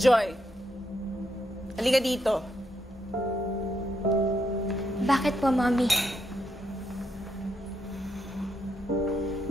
Joy, halika dito. Bakit po, Mommy?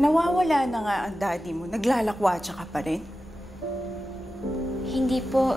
Nawawala na nga ang daddy mo. Naglalakwatsa ka pa rin. Hindi po.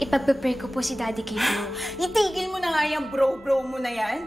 Ipagpe-pray ko po si Daddy kay Blue. Itigil mo na nga yung bro-bro mo na yan.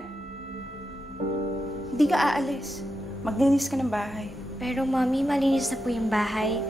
Hindi ka aalis. Maglinis ka ng bahay. Pero, Mommy, malinis na po yung bahay.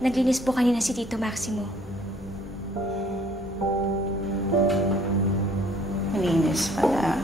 Naglinis po kanina si Tito Maximo. Malinis pala.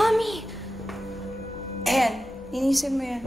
Mommy! Ayan, linisin mo yan.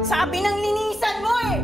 Sabi ng linisan mo eh!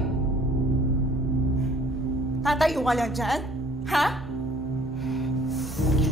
Tatayo ka lang dyan? Ha?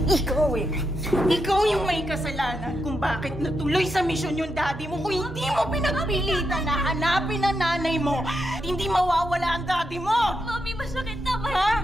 Ikaw eh. Ikaw yung may kasalanan kung bakit natuloy sa misyon yung daddy mo. Kung hindi mo pinagpilitan na hanapin ang nanay mo, hindi mawawala ang daddy mo! Mommy, masakit na Ha?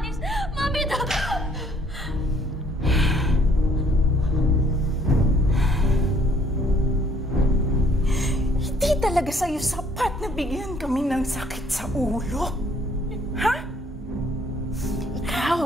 Mommy, da... Hindi talaga sa'yo sapat na bigyan kami ng sakit sa ulo. Ha? Ikaw,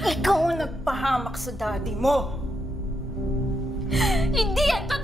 ikaw ang nagpahamak sa daddy mo. Hindi yan!